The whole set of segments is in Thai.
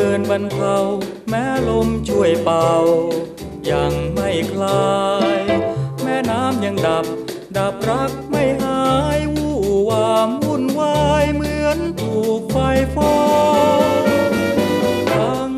เกินบรรเทาแม้ลมช่วยเป่า ยังไม่คลาย แม่น้ำยังดับ ดับรักไม่หายวู่วามวุ่นวายเหมือนถูกไฟฟ้อาทั้ง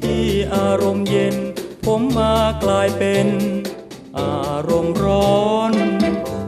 ที่อารมณ์เย็น ผมมากลายเป็น อารมณ์ร้อน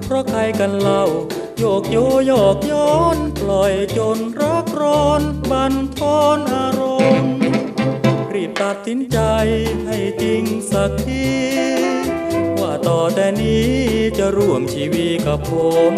เพราะใครกันเล่าโยกโยโยกย้อน ปล่อยจนรักร้อน บันทอนอารมณ์ รีบตัดสินใจให้จริงสักที ว่าต่อแต่นี้จะร่วมชีวิตกับผม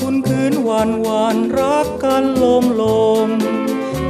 คุณคืนวันวันรักกันลมลม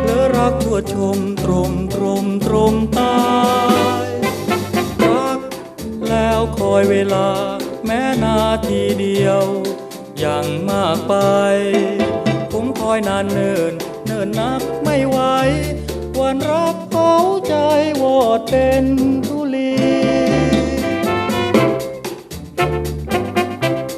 เพลอรักทั่วชมตรงตรงตรงตายรักแล้วคอยเวลาแม้นาทีเดียว ยังมากไป ผมคอยนานเนินเนินนักไม่ไหว วนรักเขาใจวอดเป็นทุลี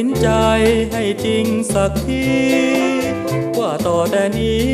สินใจให้จริงสักที ว่าต่อแต่นี้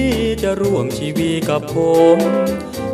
จะร่วมชีวิตกับผม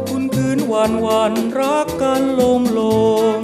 คุณคืนวันวันรักกันลมลม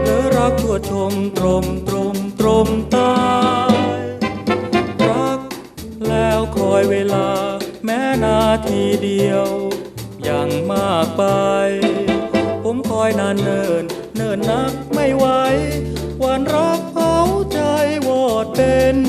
เพลอรักทั่วชมตรมตรมตรมตายรักแล้วคอยเวลาแม้นาทีเดียว ยังมากไป ผมคอยนานเนิน เนินนักไม่ไหววันรัก เผาใจวอดเป็นทุลี